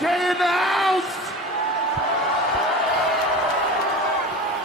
In the house.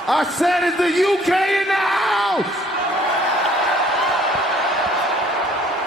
I said, is the UK in the house?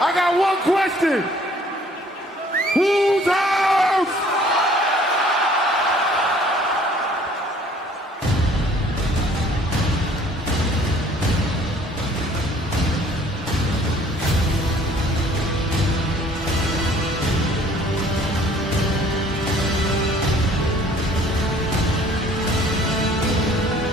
I got one question.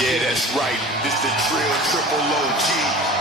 Yeah, that's right. This the drill, triple OG.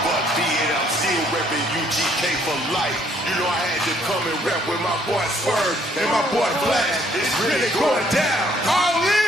But be it, I'm still repping UGK for life. You know I had to come and rep with my boy Swerve and my boy Flash. It's really going down. All in!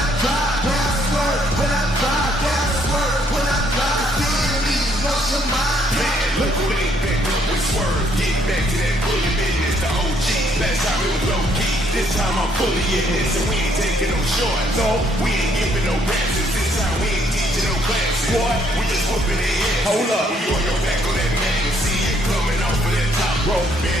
Look who they back up with Swerve. Get back to that bully business, the OG. Last time it was low key. This time I'm fully in this, and we ain't taking no shorts. No, we ain't giving no passes. This time we ain't teaching no classes. What? We just whooping their ass. Hold up. We on your back on that man. You see it coming off of that top rope. Man,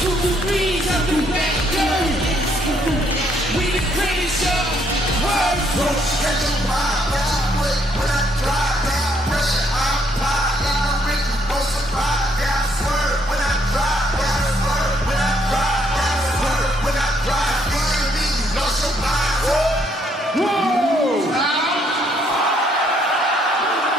Two degrees up the back curtain. We the greatest, y'all.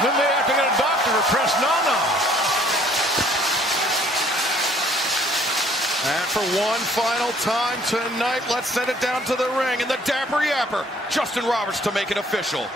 Then they have to get a doctor to press Nana. And for one final time tonight, let's send it down to the ring. And the Dapper Yapper, Justin Roberts, to make it official.